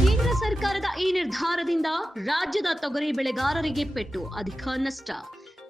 ಕೇಂದ್ರ ಸರ್ಕಾರದ ಈ ನಿರ್ಧಾರದಿಂದ ರಾಜ್ಯದ ತೊಗರಿ ಬೆಳೆಗಾರರಿಗೆ ಪೆಟ್ಟು ಅಧಿಕ ನಷ್ಟ.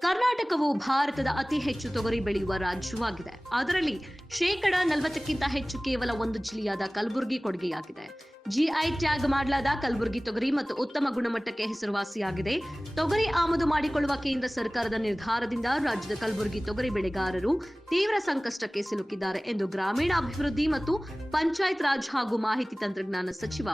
ಕರ್ನಾಟಕವು ಭಾರತದ ಅತಿ ಹೆಚ್ಚು ತೊಗರಿ ಬೆಳೆಯುವ ರಾಜ್ಯವಾಗಿದೆ. ಅದರಲ್ಲಿ ಶೇಕಡ ನಲವತ್ತಕ್ಕಿಂತ ಹೆಚ್ಚು ಕೇವಲ ಒಂದು ಜಿಲ್ಲೆಯಾದ ಕಲಬುರಗಿ ಕೊಡುಗೆಯಾಗಿದೆ. ಜಿಐ ಟ್ಯಾಗ್ ಮಾಡಲಾದ ಕಲಬುರಗಿ ತೊಗರಿ ಮತ್ತು ಉತ್ತಮ ಗುಣಮಟ್ಟಕ್ಕೆ ಹೆಸರುವಾಸಿಯಾಗಿದೆ. ತೊಗರಿ ಆಮದು ಮಾಡಿಕೊಳ್ಳುವ ಕೇಂದ್ರ ಸರ್ಕಾರದ ನಿರ್ಧಾರದಿಂದ ರಾಜ್ಯದ ಕಲಬುರಗಿ ತೊಗರಿ ಬೆಳೆಗಾರರು ತೀವ್ರ ಸಂಕಷ್ಟಕ್ಕೆ ಸಿಲುಕಿದ್ದಾರೆ ಎಂದು ಗ್ರಾಮೀಣಾಭಿವೃದ್ಧಿ ಮತ್ತು ಪಂಚಾಯತ್ ರಾಜ್ ಹಾಗೂ ಮಾಹಿತಿ ತಂತ್ರಜ್ಞಾನ ಸಚಿವ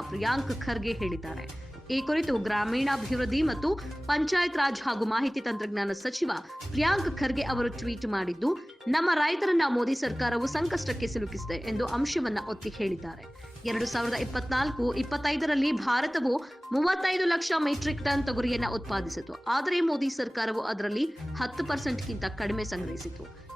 ಪ್ರಿಯಾಂಕ್ ಖರ್ಗೆ ಹೇಳಿದ್ದಾರೆ. ಈ ಕುರಿತು ಗ್ರಾಮೀಣಾಭಿವೃದ್ಧಿ ಮತ್ತು ಪಂಚಾಯತ್ ರಾಜ್ ಹಾಗೂ ಮಾಹಿತಿ ತಂತ್ರಜ್ಞಾನ ಸಚಿವ ಪ್ರಿಯಾಂಕ್ ಖರ್ಗೆ ಅವರು ಟ್ವೀಟ್ ಮಾಡಿದ್ದು, ನಮ್ಮ ರೈತರನ್ನ ಮೋದಿ ಸರ್ಕಾರವು ಸಂಕಷ್ಟಕ್ಕೆ ಸಿಲುಕಿಸಿದೆ ಎಂದು ಅಂಶವನ್ನ ಒತ್ತಿ ಹೇಳಿದ್ದಾರೆ. ಎರಡು ಸಾವಿರದ ಇಪ್ಪತ್ನಾಲ್ಕು ಇಪ್ಪತ್ತೈದರಲ್ಲಿ ಭಾರತವು ಮೂವತ್ತೈದು ಲಕ್ಷ ಮೆಟ್ರಿಕ್ ಟನ್ ತೊಗರಿಯನ್ನ ಉತ್ಪಾದಿಸಿತು. ಆದರೆ ಮೋದಿ ಸರ್ಕಾರವು ಅದರಲ್ಲಿ ಹತ್ತು ಪರ್ಸೆಂಟ್ಗಿಂತ ಕಡಿಮೆ ಸಂಗ್ರಹಿಸಿತು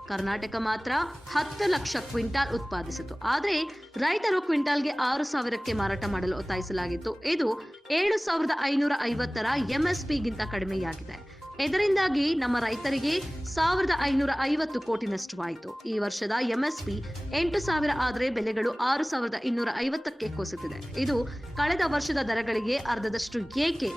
ಕರ್ನಾಟಕ ಮಾತ್ರ ಹತ್ತು ಲಕ್ಷ ಕ್ವಿಂಟಾಲ್ ಉತ್ಪಾದಿಸಿತು ಆದರೆ ರೈತರು ಕ್ವಿಂಟಾಲ್ಗೆ ಆರು ಸಾವಿರಕ್ಕೆ ಮಾರಾಟ ಮಾಡಲು ಒತ್ತಾಯಿಸಲಾಗಿತ್ತು. ಇದು ಏಳು ಸಾವಿರದ ಐನೂರ ಐವತ್ತರ ಎಂಎಸ್ಪಿಗಿಂತ ಕಡಿಮೆಯಾಗಿದೆ. ಇದರಿಂದಾಗಿ ನಮ್ಮ ರೈತರಿಗೆ ಸಾವಿರದ ಐನೂರ ಐವತ್ತು ಕೋಟಿ ನಷ್ಟವಾಯಿತು. ಈ ವರ್ಷದ ಎಂಎಸ್ಪಿ ಎಂಟು ಸಾವಿರ ಆದರೆ ಬೆಲೆಗಳು ಆರು ಸಾವಿರದ ಇನ್ನೂರ ಐವತ್ತಕ್ಕೆ ಕುಸಿತಿದೆ ಇದು ಕಳೆದ ವರ್ಷದ ದರಗಳಿಗೆ ಅರ್ಧದಷ್ಟು ಏಕೆ?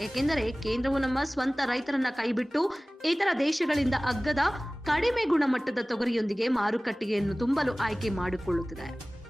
ಏಕೆಂದರೆ ಕೇಂದ್ರವು ನಮ್ಮ ಸ್ವಂತ ರೈತರನ್ನ ಕೈಬಿಟ್ಟು ಇತರ ದೇಶಗಳಿಂದ ಅಗ್ಗದ ಕಡಿಮೆ ಗುಣಮಟ್ಟದ ತೊಗರಿಯೊಂದಿಗೆ ಮಾರುಕಟ್ಟೆಯನ್ನು ತುಂಬಲು ಆಯ್ಕೆ ಮಾಡಿಕೊಳ್ಳುತ್ತಿದೆ.